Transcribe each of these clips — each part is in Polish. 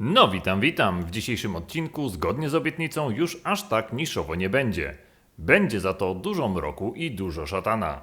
No witam, witam. W dzisiejszym odcinku, zgodnie z obietnicą, już aż tak niszowo nie będzie. Będzie za to dużo mroku i dużo szatana.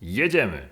Jedziemy!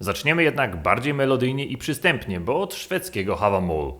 Zaczniemy jednak bardziej melodyjnie i przystępnie, bo od szwedzkiego Havamol.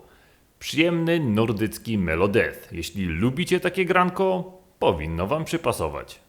Przyjemny nordycki melodeth. Jeśli lubicie takie granko, powinno wam przypasować.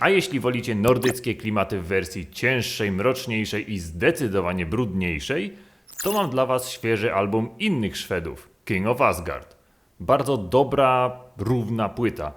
A jeśli wolicie nordyckie klimaty w wersji cięższej, mroczniejszej i zdecydowanie brudniejszej, to mam dla Was świeży album innych Szwedów, King of Asgard. Bardzo dobra, równa płyta.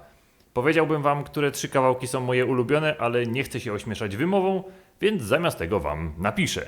Powiedziałbym Wam, które trzy kawałki są moje ulubione, ale nie chcę się ośmieszać wymową, więc zamiast tego Wam napiszę.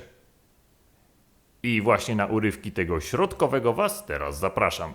I właśnie na urywki tego środkowego Was teraz zapraszam.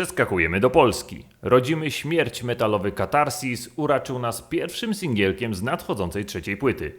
Przeskakujemy do Polski. Rodzimy śmierć metalowy Katarsis uraczył nas pierwszym singielkiem z nadchodzącej trzeciej płyty.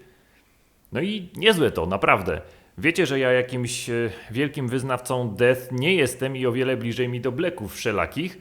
No i niezłe to, naprawdę. Wiecie, że ja jakimś e, wielkim wyznawcą death nie jestem i o wiele bliżej mi do bleków wszelakich,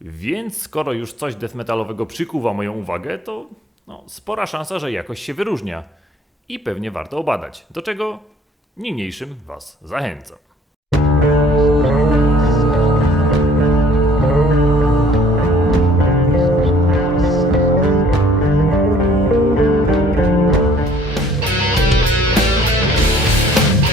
więc skoro już coś death metalowego przykuwa moją uwagę, to no, spora szansa, że jakoś się wyróżnia. I pewnie warto obadać, do czego niniejszym Was zachęcam.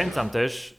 Zachęcam też.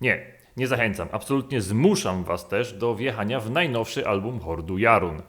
Nie, nie zachęcam. Absolutnie zmuszam Was też do wjechania w najnowszy album Hordu Jarun.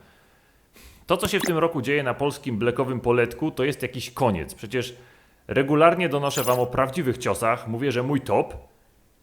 To, co się w tym roku dzieje na polskim blekowym poletku, to jest jakiś koniec. Przecież regularnie donoszę Wam o prawdziwych ciosach, mówię, że mój top,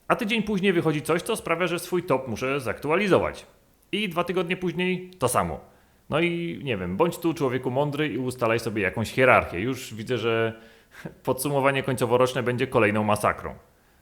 a tydzień później wychodzi coś, co sprawia, że swój top muszę zaktualizować. I dwa tygodnie później to samo. No i nie wiem, bądź tu człowieku mądry i ustalaj sobie jakąś hierarchię. Już widzę, że podsumowanie końcoworoczne będzie kolejną masakrą.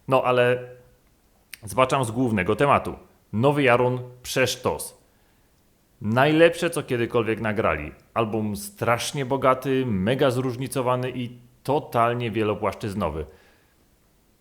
No ale zbaczam z głównego tematu. Nowy Jarun Przesztos. Najlepsze, co kiedykolwiek nagrali. Album strasznie bogaty, mega zróżnicowany i totalnie wielopłaszczyznowy.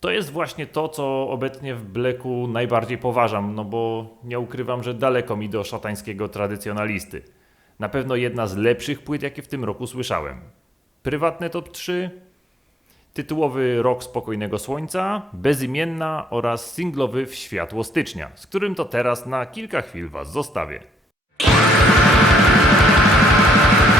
To jest właśnie to, co obecnie w Bleku najbardziej poważam, no bo nie ukrywam, że daleko mi do szatańskiego tradycjonalisty. Na pewno jedna z lepszych płyt, jakie w tym roku słyszałem. Prywatne top 3, tytułowy Rok Spokojnego Słońca, Bezimienna oraz singlowy W Światło Stycznia, z którym to teraz na kilka chwil Was zostawię.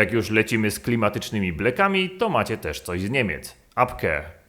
Jak już lecimy z klimatycznymi blekami, to macie też coś z Niemiec. Apke.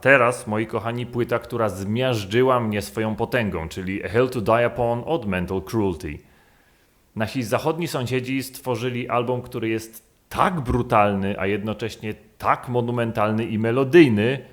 Teraz, moi kochani, płyta, która zmiażdżyła mnie swoją potęgą, czyli A Hell to Die Upon od Mental Cruelty. Nasi zachodni sąsiedzi stworzyli album, który jest tak brutalny, a jednocześnie tak monumentalny i melodyjny,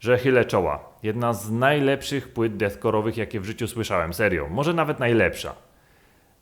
że chylę czoła. Jedna z najlepszych płyt deathcore'owych, jakie w życiu słyszałem, serio. Może nawet najlepsza.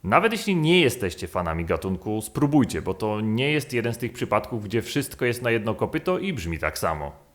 Nawet jeśli nie jesteście fanami gatunku, spróbujcie, bo to nie jest jeden z tych przypadków, gdzie wszystko jest na jedno kopyto i brzmi tak samo.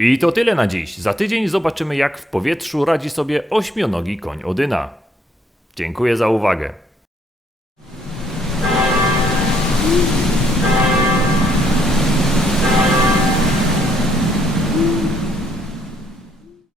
I to tyle na dziś. Za tydzień zobaczymy, jak w powietrzu radzi sobie ośmionogi koń Odyna. Dziękuję za uwagę.